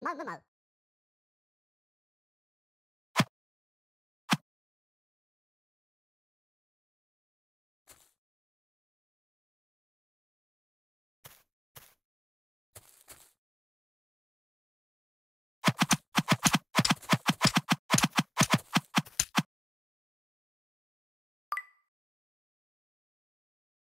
Mo, mo, mo.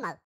Mo,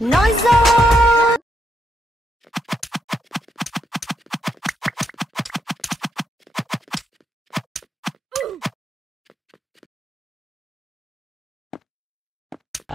Noise!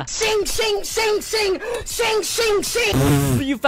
Sing, sing, sing, sing, sing, sing, sing, You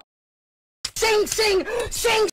sing, sing, sing.